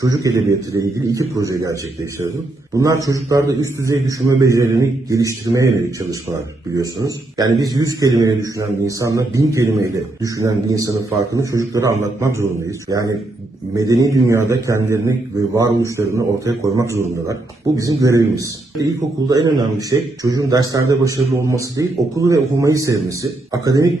çocuk edebiyatı ile ilgili iki proje gerçekleştirdim. Bunlar çocuklarda üst düzey düşünme becerilerini geliştirmeye yönelik çalışmalar biliyorsunuz. Yani biz 100 kelimeyle düşünen bir insanla 1000 kelimeyle düşünen bir insanın farkını çocuklara anlatmak zorundayız. Yani medeni dünyada kendilerini ve varoluşlarını ortaya koymak zorundalar. Bu bizim görevimiz. İlkokulda en önemli şey çocuğun derslerde başarılı olması değil, okulu ve okumayı sevmesi, akademik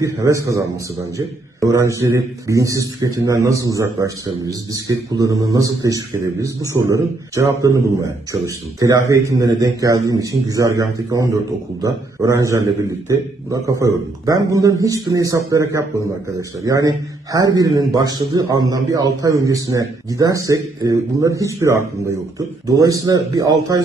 bir heves kazanması bence. Öğrencileri bilinçsiz tüketimden nasıl uzaklaştırabiliriz, bisiklet kullanımını nasıl teşvik edebiliriz bu soruların cevaplarını bulmaya çalıştım. Telafi eğitimlerine denk geldiğim için güzergahtaki 14 okulda öğrencilerle birlikte buna kafa yorduk. Ben bunların hiçbirini hesaplayarak yapmadım arkadaşlar. Yani her birinin başladığı andan bir 6 ay öncesine gidersek e, bunların hiçbiri aklımda yoktu. Dolayısıyla bir 6 ay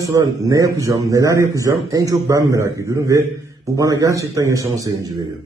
sonra ne yapacağım, neler yapacağım en çok ben merak ediyorum ve bu bana gerçekten yaşama sevinci veriyor.